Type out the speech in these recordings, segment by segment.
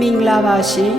မင်္ဂလာပါရှင်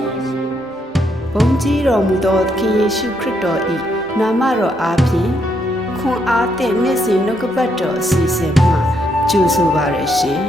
ဘုန်းကြီးတော်မူသောသခင်ယေရှုခရစ်တော်၏နာမတော်အားဖြင့်ခွန်အားသည့်နေ့စဉ်နှုတ်ကပတ်တော်အစီအစဉ်မှာကြိုဆိုပါရရှင်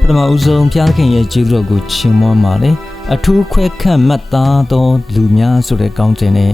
ပထမဦးဆုံးဖျားခင်ရဲ့ကျေးဇူးတော်ကိုချီးမွမ်းပါလေအထူးခွဲခန့်မှတ်သားသောလူများဆိုတဲ့ကောင်းခြင်းနဲ့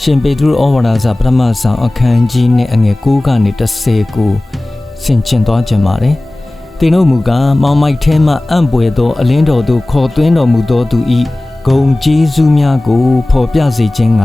ရှင်ပေတရုဩဝါဒစာပထမဆောင်အခန်းကြီးနဲ့အငယ်9ကနေ10ကိုဆင်ခြင်သွားခြင်းပါတယ် သင်တို့မူကားမောင်မိုက်ထဲမှအံ့ပွေသောအလင်းတော်သို့ခေါ်သွင်းတော်မူသောသူဤဂုံကျေးဇူးများကိုဖော်ပြစေခြင်းက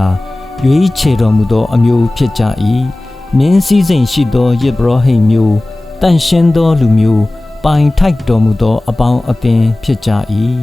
ရွေးချယ်တော်မူသောအမျိုးဖြစ်ကြ၏မင်းစည်းစိမ်ရှိသောယေဘရဟိတ်မျိုးတန်ရှင်းသောလူမျိုးပိုင်ထိုက်တော်မူသောအပေါင်းအသင်းဖြစ်ကြ၏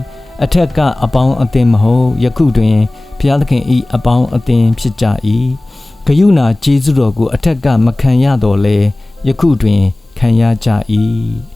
အထက်ကအပေါင်းအသင်းမဟုတ်ယခုတွင်ဘုရားသခင်ဤအပေါင်းအသင်းဖြစ်ကြ၏ဂယုဏကျေးဇူးတော်ကိုအထက်ကမခံရတော့လဲယခုတွင်ခံရကြ၏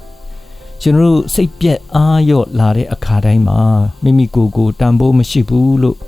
ကျွန်တော်တို့စိတ်ပြက်အားရော့လာတဲ့အခါတိုင်းမှာမိမိကိုယ်ကိုတန်ဖိုးမရှိဘူးလို့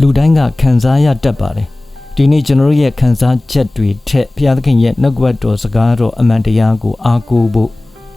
လူတိုင်းကခံစားရတတ်ပါတယ်ဒီနေ့ကျွန်တော်တို့ရဲ့ခံစားချက်တွေထက်ဘုရားသခင်ရဲ့နှုတ်ကပတ်တော်စကားတော်အမှန်တရားကိုအားကိုးဖို့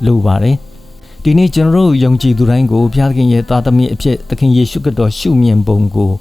လိုပါတယ်ဒီနေ့ကျွန်တော်တို့ယုံကြည်သူတိုင်းကိုဘုရားသခင်ရဲ့သားသမီးအဖြစ်သခင်ယေရှုခရစ်တော်ရှုမြင်ပုံကို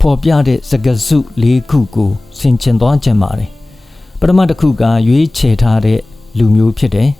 ဖော်ပြတဲ့စကားစု၄ခုကိုဆင်ခြင်သွားကြပါတယ်ပထမတစ်ခုကရွေးချယ်ထားတဲ့လူမျိုးဖြစ်တယ်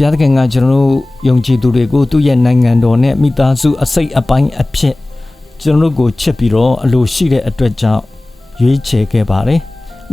ဘုရားသခင်ကကျွန်တော်တို့ယုံကြည်သူတွေကိုသူ့ရဲ့နိုင်ငံတော်နဲ့မိသားစုအစိတ်အပိုင်းအဖြစ်ကျွန်တော်တို့ကိုချစ်ပြီးတော့အလိုရှိတဲ့အတွက်ကြောင့်ရွေးချယ်ခဲ့ပါတယ်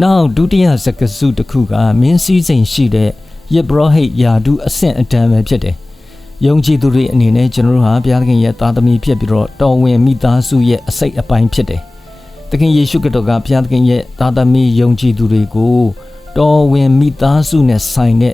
နောက်ဒုတိယစကားစုတစ်ခုကမင်းစည်းစိမ်ရှိတဲ့ယေဘရဟိတ်ယာဒုအဆင့်အတန်းပဲဖြစ်တယ်။ယုံကြည်သူတွေအနေနဲ့ကျွန်တော်တို့ဟာဘုရားသခင်ရဲ့သားသမီးဖြစ်ပြီးတော့တော်ဝင်မိသားစုရဲ့အစိတ်အပိုင်းဖြစ်တယ်။သခင်ယေရှုခရစ်တော်ကဘုရားသခင်ရဲ့သားသမီးယုံကြည်သူတွေကိုတော်ဝင်မိသားစုနဲ့ဆိုင်တဲ့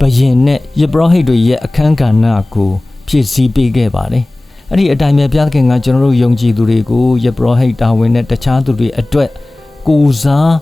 ဘယင်နဲ့ယေဘရဟိတ်တွေရဲ့အခန်းကဏ္ဍကိုဖြည့်ဆည်းပေးခဲ့ပါတယ်။အဲ့ဒီအတိုင်းပဲဘုရားသခင်ကကျွန်တော်တို့ယုံကြည်သူတွေကိုယေဘရဟိတ်တာဝန်နဲ့တခြားသူတွေအတွက်ကိုယ်စား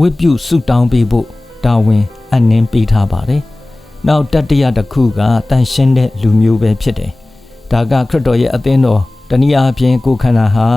ဝတ်ပြုဆုတောင်းပေးဖို့တာဝန်အနှင်းပေးထားပါတယ်။နောက်တတိယတစ်ခုကတန်ရှင်းတဲ့လူမျိုးပဲဖြစ်တယ်။ဒါကခရစ်တော်ရဲ့အသင်းတော်တနည်းအားဖြင့်ကိုယ်ခန္ဓာဟာ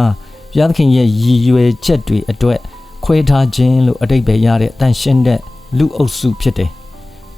ဘုရားသခင်ရဲ့ရည်ရွယ်ချက်တွေအတွက်ခွဲထားခြင်းလို့အတိတ်ပဲရတဲ့တန်ရှင်းတဲ့လူအုပ်စုဖြစ်တယ်။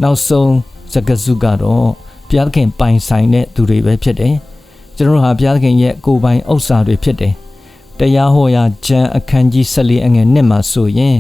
နောက်ဆုံးစကားစုကတော့ဘုရားသခင်ပိုင်ဆိုင်တဲ့သူတွေပဲဖြစ်တယ်။ကျွန်တော်တို့ဟာဘုရားသခင်ရဲ့ကိုယ်ပိုင်ဥစ္စာတွေဖြစ်တယ်။တရားဟောရာကျမ်းအခန်းကြီး14အငယ်1မှာဆိုရင်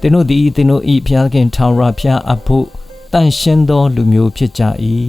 သင်တို့သည်သင်တို့ဤဘုရားသခင်ထာဝရဘုရားအဖို့တန်ရှင်းသောလူမျိုးဖြစ်ကြ၏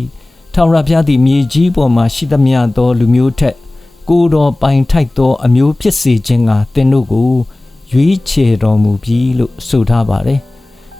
ထာဝရဘုရားသည်မြေကြီးပေါ်မှာရှိသမျှသောလူမျိုးထက်ကိုယ်တော်ပိုင်ထိုက်သောအမျိုးဖြစ်စေခြင်းကသင်တို့ကိုရွေးချယ်တော်မူပြီလို့ဆိုထားပါတယ်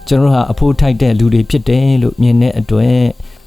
ကျွန်တော်ဟာအဖို့ထိုက်တဲ့လူတွေဖြစ်တယ်လို့မြင်တဲ့အတွက်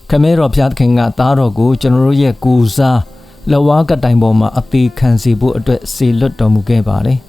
ခမဲတော်ဘုရားသခင်ကသားတော်ကိုကျွန်တော်ရဲ့ကိုယ်စားလဝါကတိုင်ပေါ်မှာအသေးခံစေဖို့အတွက်စေလွတ်တော်မူခဲ့ပါတယ်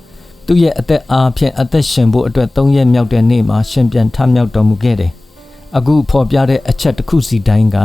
သူ့ရဲ့အသက်အားဖြင့်အသက်ရှင်ဖို့အတွက်၃ရက်မြောက်တဲ့နေ့မှာရှင်ပြန်ထမြောက်တော်မူခဲ့တယ်။အခုဖော်ပြတဲ့အချက်တစ်ခုစီတိုင်းက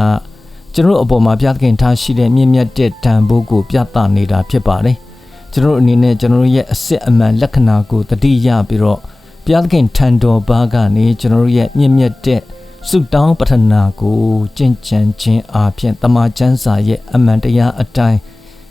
ကျွန်တော်တို့အပေါ်မှာပြသခင်ထားရှိတဲ့မြင့်မြတ်တဲ့တန်ဖိုးကိုပြသနေတာဖြစ်ပါတယ်။ကျွန်တော်တို့အနေနဲ့ကျွန်တော်တို့ရဲ့အစစ်အမှန်လက္ခဏာကိုတတိယပြီးတော့ ပြသခင်ထံတော်ဘာကနေကျွန်တော်တို့ရဲ့မြင့်မြတ်တဲ့ဆုတောင်းပထနာကိုကြင်ကြံခြင်းအားဖြင့်တမန်ကျမ်းစာရဲ့အမှန်တရားအတိုင်း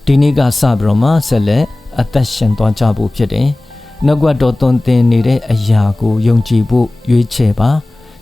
ဒီနေ့ကစပြီးတော့မှဆက်လက်အသက်ရှင်သွားကြဖို့ဖြစ်တယ်။နှုတ်ကပတ်တော်သွန်သင်နေတဲ့အရာကိုယုံကြည်ဖို့ရွေးချယ်ပါ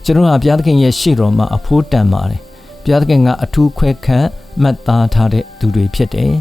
ကျွန်တော်ဟာဘုရားသခင်ရဲ့ရှေ့တော်မှာအဖို့တန်ပါတယ်ဘုရားသခင်ကအထူးခွဲခန့်မှတ်သားထားတဲ့သူတွေဖြစ်တယ်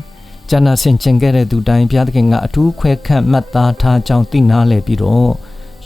ကျမ်းနာဆင်ခြင်ခဲ့တဲ့သူတိုင်းဘုရားသခင်ကအထူးခွဲခန့်မှတ်သားထားကြောင်းသိနာလဲပြီးတော့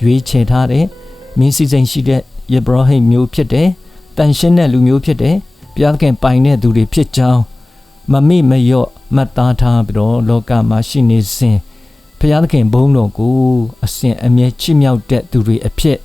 ရွေးချယ်ထားတဲ့မင်းစည်းစိမ်ရှိတဲ့ယေဘရဟိတ်မျိုးဖြစ်တယ်တန်ရှင်းတဲ့လူမျိုးဖြစ်တယ်ဘုရားသခင်ပိုင်တဲ့သူတွေဖြစ်ကြောင်းမမေ့မလျော့မှတ်သားထားပြီးတော့လောကမှာရှိနေစဉ်ဘုရားသခင်ဘုန်းတော်ကိုအစဉ်အမြဲချီးမြှောက်တဲ့သူတွေအဖြစ်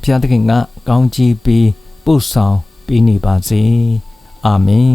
ဘုရားသခင်ကကောင်းချီးပေးပို့ဆောင်ပေးနေပါစေအာမင်